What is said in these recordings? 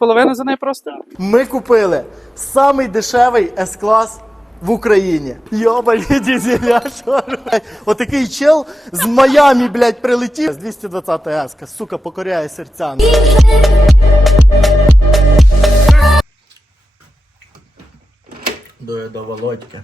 2,5 за неї просто? Ми купили самий дешевий С-клас в Україні. Йобані дізеля, що? Отакий чел з Майамі, блядь, прилетів. З 220 С, сука, покоряє серця. До, до Володьки.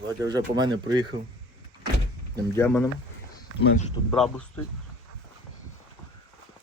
Володя вже по мене приїхав тим демоном. У мене ж тут брабус стоїть.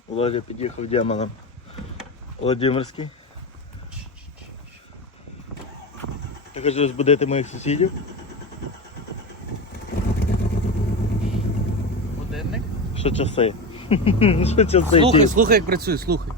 Володя під'їхав демоном. Володимирський. Я хочу розбудити моїх сусідів. Годинник. Що часи? Що часи? Слухай, ті? слухай, як працює, слухай.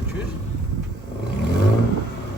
Ти чуєш?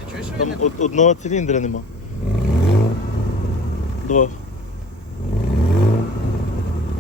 Ти чуєш, що Там він? од- одного циліндра нема. Два.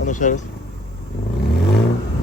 А ну ще раз.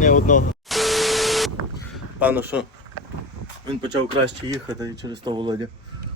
Ні, одного. Певно, що він почав краще їхати і через то Володя.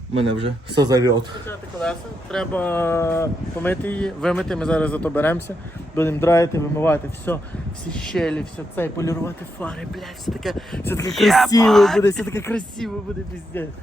Мене вже все завів. Почати колеса, треба помити її, вимити, ми зараз за то беремося. Будемо драїти, вимивати все, всі щелі, все це, і полірувати фари, блядь, все таке, все таке красиво буде, все таке красиво буде піздець.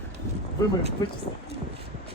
Вимив, почисти.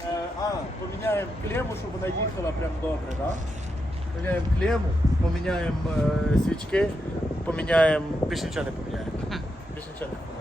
Е, а, поміняємо клему, щоб вона їхала прям добре, да? Поміняємо клему, поміняємо е, свічки, поміняємо. Більше нічого не поміняємо. Більше нічого не поміняємо.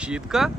Щітка.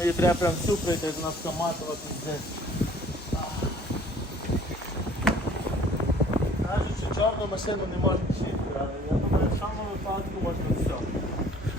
Її треба прям всю пройти, як вона скоматувати здесь. Кажуть, що чорну машину не можна чистити, але я думаю, в самому випадку можна все.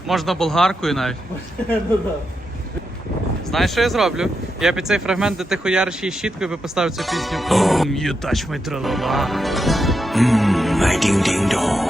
Можна болгаркою навіть. Ну да. Знаєш, що я зроблю? Я під цей фрагмент, де ти хуяриш її щіткою, би поставив цю пісню. Mm, you touch my tralala. My ding ding dong.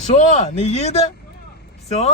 Що, не їде? Все?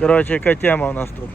Коротше, яка тема у нас тут?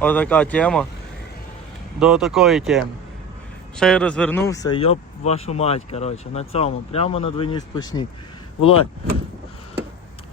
Отака тема. До такої теми. Ще я розвернувся, йоп вашу мать, коротше, на цьому, прямо на двойній сплошні. Володь.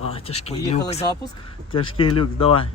А, тяжкий Поїхали люкс. запуск. Тяжкий люкс, давай.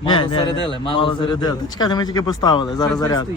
Мало не, зарядили, мало, зарядили. Чекайте, ми тільки поставили, зараз Хай заряд.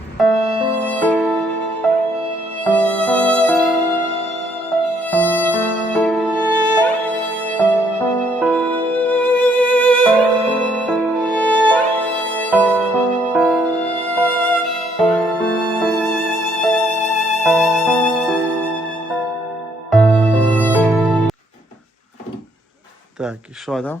Так, і що там?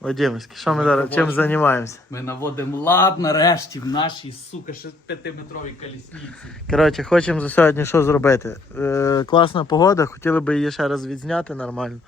Владимирський, що ми зараз чим займаємося? Ми наводимо лад нарешті в нашій, сука, ще п'ятиметровій колісниці. Коротше, хочемо за сьогодні що зробити. Е, класна погода, хотіли би її ще раз відзняти нормально.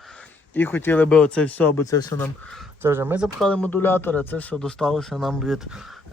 І хотіли би оце все, бо це все нам. Це вже ми запхали модулятор, а це все досталося нам від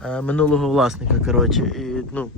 е, минулого власника. Коротше. І, ну,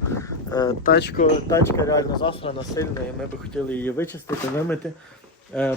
е, тачко, тачка реально засрана сильно, і ми би хотіли її вичистити, вимити,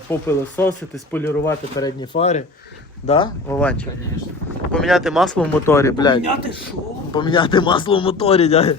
попилососити, сполірувати передні фари. Да, Вованчик? Звісно. Поміняти масло в моторі, блядь. Поміняти що? Поміняти масло в моторі, дядя.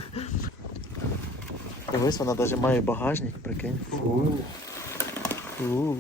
Дивись, вона навіть має багажник, прикинь. Фу. Фу.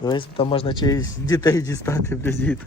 Дивись, там можна чиїсь дітей дістати без діт.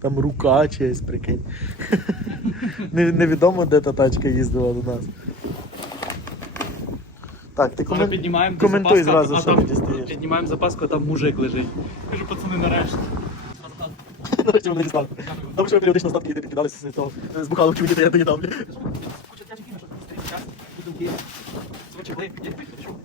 Там рука чиясь, прикинь. Невідомо, де та тачка їздила до нас. Так, ти комен... піднімаємо коментуй запаску, зразу, а що там дістаєш. Піднімаємо запаску, а там мужик лежить. Кажу, пацани, нарешті. Нарешті вони дістали. Тому що періодично статки їди підкидалися з того. З бухалок чудіти, я доїдав.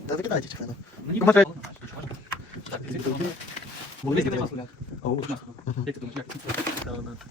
Та викидайте чехану.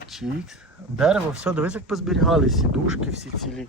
Чікс. Дерево, все, дивись, як позберігали сідушки всі цілі.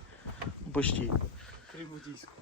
Почти.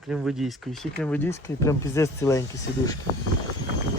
Крім водійської. Всі крім водійської, прям піздець ціленькі сідушки.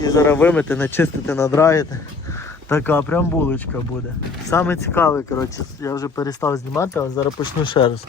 І зараз вимити, начистити, надраїти. Така прям булочка буде. Саме цікаве, коротше, я вже перестав знімати, але зараз почну ще раз.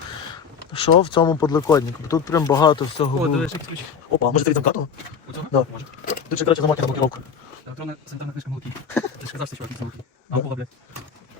Що в цьому подлокотнику? Тут прям багато всього. О, дивись, ключ. Опа, може це від замкату? Оцього? Да. Може. Тут ще, коротше, замок на блокировку. Електронна санітарна книжка молоки. Ти ж казав, що чувак не А була, блядь.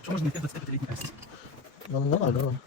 Що можна знайти в 25-літній касі? Ну, нормально, нормально.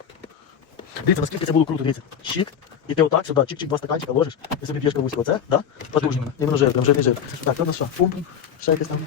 Дивіться, наскільки це було круто, дивіться. Чик, і ти отак сюди, чик-чик, два стаканчика ложиш, і собі п'єш кавуську. Оце, да? Потужно. І воно жир, прям жирний жир. Так, то у нас що? Пум, ще якесь там.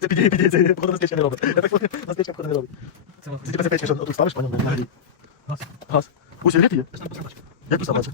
Це підійде, підійде, це походу на спичка не робить. Я так понял, на спичка походу не робить. Це типа це печка, що отут ставиш, понял, на грі. Газ. Газ. Ось сигарети є? Як писав бачу?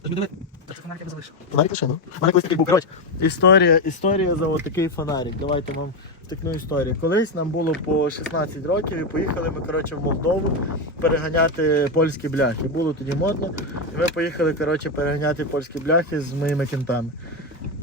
Фонарик лише, ну. У мене колись такий був, коротше. Історія, історія за отакий фонарик. Давайте вам втикну історію. Колись нам було по 16 років і поїхали ми, коротше, в Молдову переганяти польські бляхи. Було тоді модно. І ми поїхали, коротше, переганяти польські бляхи з моїми кінтами.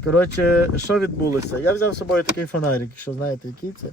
Коротше, що відбулося? Я взяв з собою такий фонарик, що знаєте, який це?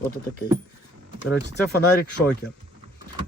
Ото такий. Коротше, це фонарик шокер.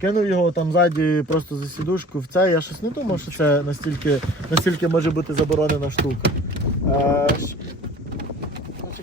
Кинув його там ззаді просто за сідушку в це. Я щось не думав, що це настільки, настільки може бути заборонена штука.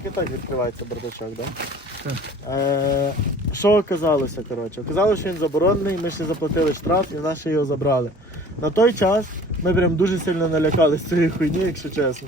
Тільки так відкривається бардачок, так? Да? Е, що оказалося, коротше? Оказалося, що він заборонений, ми ще заплатили штраф і наші його забрали. На той час ми прям дуже сильно налякались цієї хуйні, якщо чесно.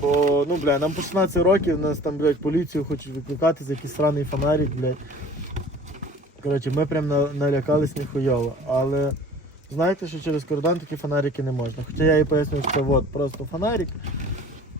Бо, ну, бля, нам по 16 років, нас там, блядь, поліцію хочуть викликати за якийсь сраний фонарик, блядь. Коротше, ми прям налякались ніхуйово. Але знаєте, що через кордон такі фонарики не можна. Хоча я їй поясню, що це от просто фонарик.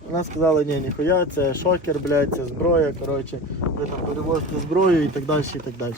Вона сказала, ні, ніхуя, це шокер, блядь, це зброя, коротше, ви там перевозите зброю і так далі, і так далі.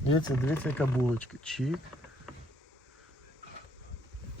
Дивіться, дивіться, яка булочка. Чик.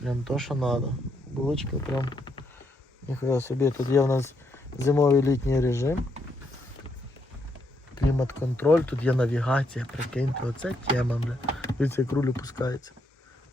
Прям то, що треба. Булочка прям. Ніхуя собі. Тут є у нас зимовий літній режим. Клімат-контроль, тут є навігація, прикиньте, оце тема, бля. Дивіться, як руль опускається.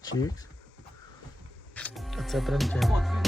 Чікс. А це прям тема.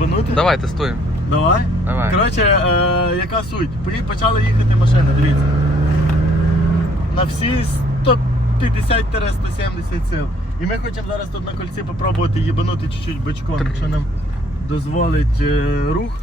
Їбанути? Давай, тестуємо. Давай. Давай. Коротше, е, яка суть? Почали їхати машини, дивіться. На всі 150-170 сил. І ми хочемо зараз тут на кольці попробувати їбанути чуть-чуть бочком, якщо нам дозволить е, рух.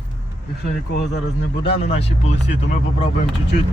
Якщо нікого зараз не буде на нашій полосі, то ми попробуємо чуть-чуть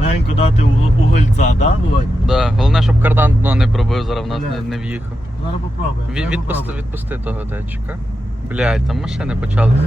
легенько дати угол- угольця, да, Володь? Да, головне, щоб кардан дно не пробив, зараз в нас не, не в'їхав. Зараз попробуємо. Від, зараз відпусти, попробуємо. відпусти того датчика. Блять, там машини почалися.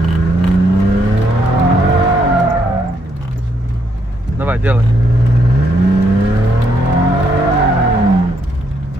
Давай, делай.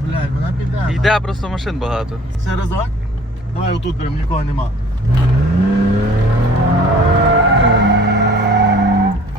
Блядь, вона піде. Йде, просто машин багато. Ще разок? Давай отут прям нікого нема.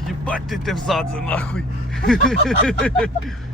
Єбать ти ти взад за нахуй.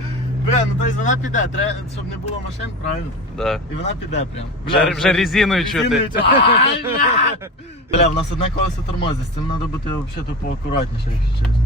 Бля, ну тобто вона піде, треба, щоб не було машин, правильно? Да. І вона піде прям. Вже, вже резиною чути. Ай, бля! Бля, в нас одне колесо тормозить, з цим треба бути взагалі поакуратніше, якщо чесно.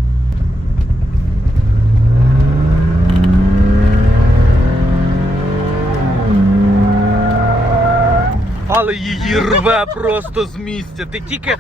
Але її рве просто з місця. Ти тільки,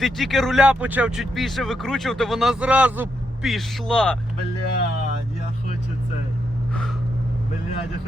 ти тільки руля почав чуть більше викручувати, вона зразу пішла. Блядь, я хочу це.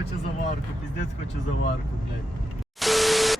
Хочу заварку, піздець хочу заварку, блядь.